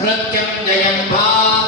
नृत्यं जयं भा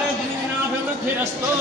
बुद्धिरस्तु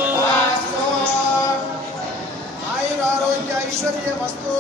आयुरारोग्य ऐश्वर्यमस्तु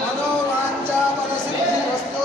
मनोवाञ्चापरसिद्धिरस्तु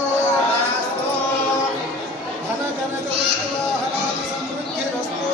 धनकनकवस्तुवाहनादिसमृद्धिरस्तु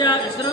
यस्रो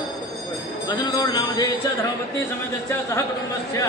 वचनगौड़ नामधेय धर्मपत्नी समेत सह कुटुंबस्य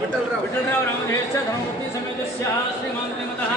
विठलराव रामधेय धर्मपत्नी समेत श्रीमांगलिमतः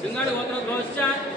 सिंगाड़ी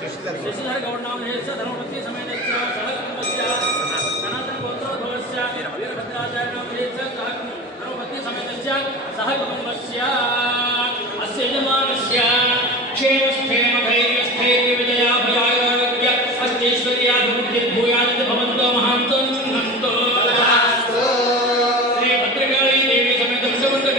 शशिधर गौड़ नामधेय धर्मपत्नी समेत सह कुटुंबस्य नामधेय धर्मपत्नी समेत सह कुटुंबस्य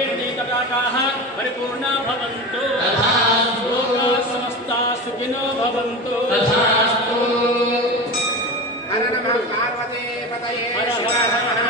నదీ తటాకాः పరిపూర్ణా భవంతు లోకా సమస్తా సుఖినో భవంతు హర హర హర హర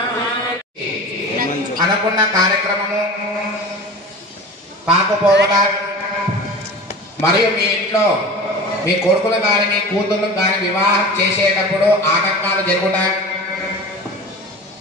అనుకున్న కార్యక్రమము కాకపోవగా మరియు మీ ఇంట్లో మీ కొడుకులు కానీ మీ కూతుర్లు కానీ వివాహం చేసేటప్పుడు ఆటంకాలు జరుగుట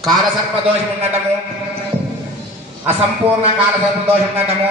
కాలసర్పదోషం ఉండటము అసంపూర్ణ కాలసర్పదోషం ఉండటము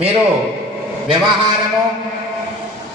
మీరు వ్యవహారము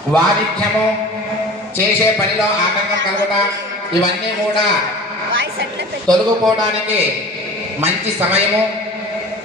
వాణిజ్యము చేసే పనిలో ఆటంకం కలుగుట ఇవన్నీ కూడా తొలగిపోవడానికి మంచి సమయము.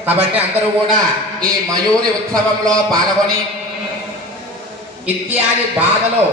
కాబట్టి అందరూ కూడా ఈ మయూరి ఉత్సవంలో పాల్గొని ఇత్యాది బాధలు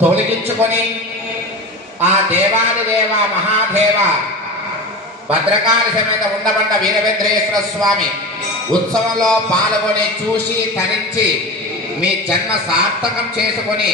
తొలగించుకొని ఆ దేవాది దేవ మహాదేవ భద్రకాళి సమేత ఉండబడ్డ వీరభద్రేశ్వర స్వామి ఉత్సవంలో పాల్గొని చూసి తరించి మీ జన్మ సార్థకం చేసుకొని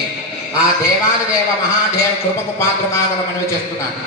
ఆ దేవాది దేవ మహాదేవ కృపకు పాత్రకాగల మనవి చేస్తున్నాను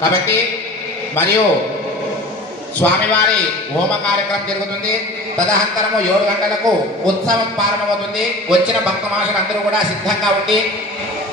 కాబట్టి మరియు స్వామివారి హోమ కార్యక్రమం జరుగుతుంది. తదనంతరము ఏడు గంటలకు ఉత్సవం ప్రారంభమవుతుంది వచ్చిన భక్త మహర్షులు అందరూ కూడా సిద్ధంగా ఉండి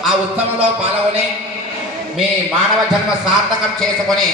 ఆ ఉత్సవంలో పాల్గొని మీ మానవ జన్మ సార్థకం చేసుకొని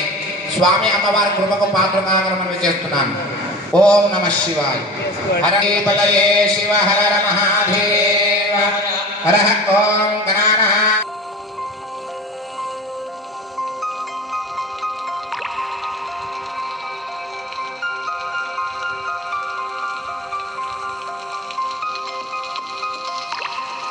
స్వామి అమ్మవారి కృపకు పాత్ర మనం చేస్తున్నాను. ఓం నమ శివాయ. హరే శివ హర మహాదేవ హర ఓం